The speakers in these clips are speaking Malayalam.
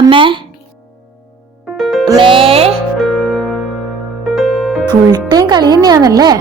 അമ്മേ. ഫുൾ ടൈം കളി തന്നെയാണല്ലേ?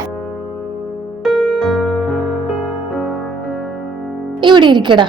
ഇവിടെ ഇരിക്കടാ.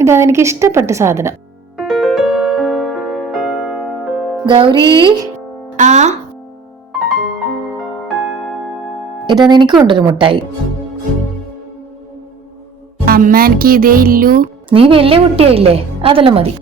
ഇതാ എനിക്ക് ഇഷ്ടപ്പെട്ട സാധനം. ഗൗരി? ആ? ഇതാ എനിക്ക് കൊണ്ടൊരു മുട്ടായി. അമ്മ എനിക്ക് ഇതേ ഇല്ലു. നീ വലിയ കുട്ടിയായില്ലേ? അതെല്ലാം മതി.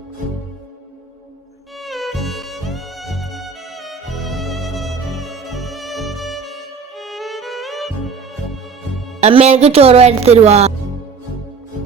അമ്മ എനിക്ക് ചോറ് വാരി തരുവാ.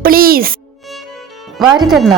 പ്ലീസ് വാരി തരണ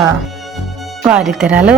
വാരി തരാലോ.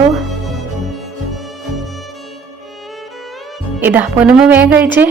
ഇതാ പൊന്നുമ്മ വേഗം കഴിച്ചേ.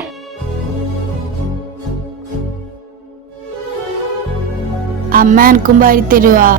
അമ്മ എനിക്കും വാരി തരുവാ.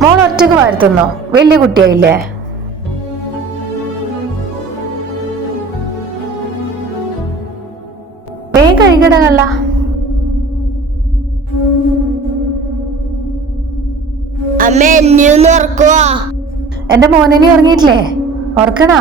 മോൾ ഒറ്റയ്ക്ക് വാരി തന്നോ? വലിയ കുട്ടിയായില്ലേ? വേഗം കഴിക്കട കള്ള. അമ്മ എന്നെ ഒന്ന് ഉറക്കുവാ എന്റെ മോനനി ഉറങ്ങിയിട്ടില്ലേ? ഓർക്കണോ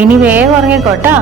ഇനി വേഗം ഉറങ്ങിക്കോട്ടാ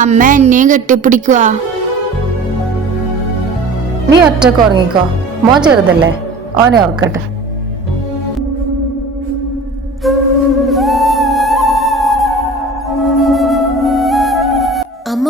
അമ്മ എന്നെയും കെട്ടിപ്പിടിക്കുവാ. നീ ഒറ്റയ്ക്ക് ഉറങ്ങിക്കോ. മോ ചെറുതല്ലേ. ഓനെ ഉറക്കട്ടെ.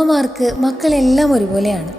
അമ്മമാർക്ക് മക്കളെല്ലാം ഒരുപോലെയാണ്.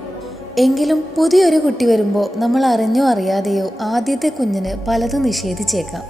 എങ്കിലും പുതിയൊരു കുട്ടി വരുമ്പോൾ നമ്മൾ അറിഞ്ഞോ അറിയാതെയോ ആദ്യത്തെ കുഞ്ഞിന് പലതും നിഷേധിച്ചേക്കാം.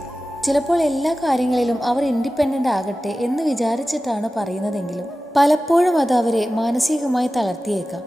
ചിലപ്പോൾ എല്ലാ കാര്യങ്ങളിലും അവർ ഇൻഡിപെൻഡന്റ് ആകട്ടെ എന്ന് വിചാരിച്ചിട്ടാണ് പറയുന്നതെങ്കിലും പലപ്പോഴും അത് അവരെ മാനസികമായി തളർത്തിയേക്കാം.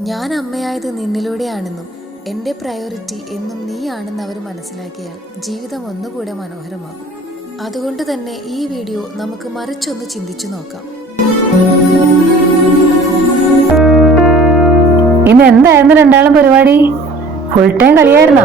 ഞാൻ അമ്മയായത് നിന്നിലൂടെയാണെന്നും എന്റെ പ്രയോറിറ്റി എന്നും നീയാണെന്ന് അവർ മനസ്സിലാക്കിയാൽ ജീവിതം ഒന്നുകൂടെ മനോഹരമാകും. അതുകൊണ്ട് തന്നെ ഈ വീഡിയോ നമുക്ക് മറിച്ചൊന്ന് ചിന്തിച്ചു നോക്കാം. ഇന്ന് എന്തായിരുന്നു രണ്ടാളും പരിപാടി? ഫുൾ ടൈം കളിയായിരുന്നോ?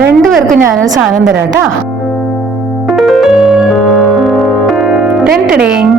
രണ്ടുപേർക്ക് ഞാനൊരു സാധനം തരാം കേട്ടാ. ടെടേങ്.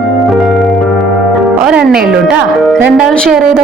ഒരെണ്ണേ ഉള്ളൂ ട്ടാ രണ്ടാളും ഷെയർ ചെയ്തോ?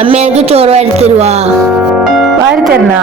അമ്മ എനിക്ക് ചോറ് വാരിത്തരുവാ തരുവാ.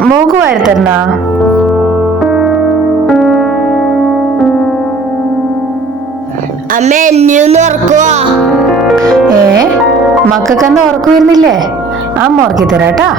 മോക്ക് വാരി അമ്മ എന്നെ ഒന്ന് ഉറക്കുവാ? ഏ മക്കൾക്കെന്താ ഉറക്കം വരുന്നില്ലേ? അമ്മ ഉറക്കി തരാട്ടാ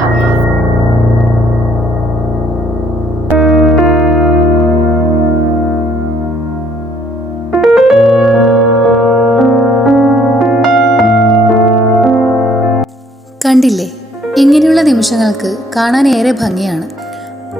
കണ്ടില്ലേ ഇങ്ങനെയുള്ള നിമിഷങ്ങൾക്ക് കാണാൻ ഏറെ ഭംഗിയാണ്.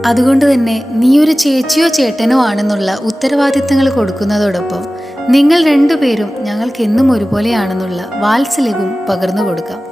അതുകൊണ്ട് തന്നെ നീ ഒരു ചേച്ചിയോ ചേട്ടനോ ആണെന്നുള്ള ഉത്തരവാദിത്തങ്ങൾ കൊടുക്കുന്നതോടൊപ്പം നിങ്ങൾ രണ്ടുപേരും ഞങ്ങൾക്ക് എന്നും ഒരുപോലെയാണെന്നുള്ള വാത്സല്യവും പകർന്നു കൊടുക്കാം